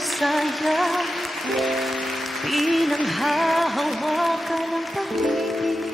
saya. Pinanghahawakan ng pag-ibig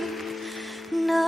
na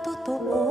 totoo.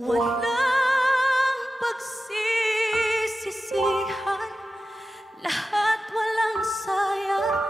Walang pagsisisihan. Lahat walang sayang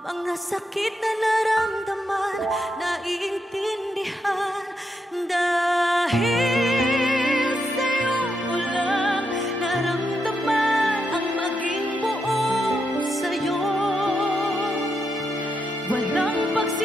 Mga sakit na naramdaman Naiintindihan. Dahil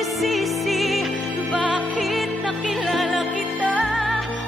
pagsisisi. Bakit nakilala kita?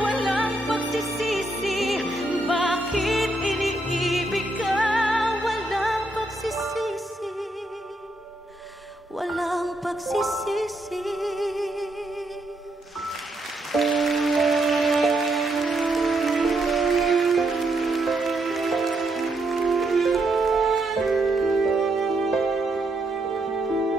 Walang pagsisisi. Bakit iniibig ka? Walang pagsisisi. Walang pagsisisi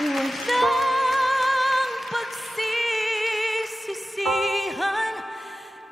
Walang pagsisisihan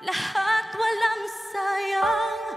Lahat walang sayang.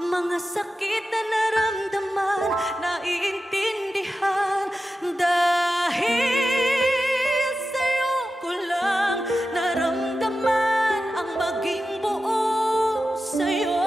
Mga sakit na naramdaman Naiintindihan. Dahil sa'yo ko lang Naramdaman ang maging buo sa'yo.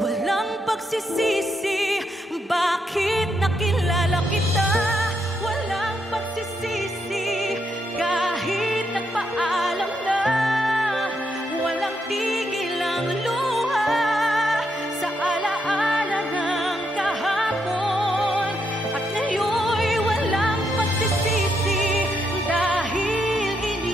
Walang pagsisisi Bakit nakilala kita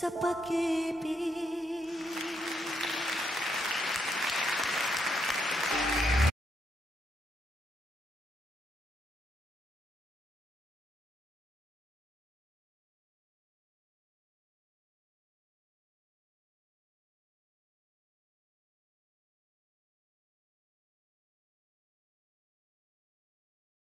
pagsisisi Sa pag-ibig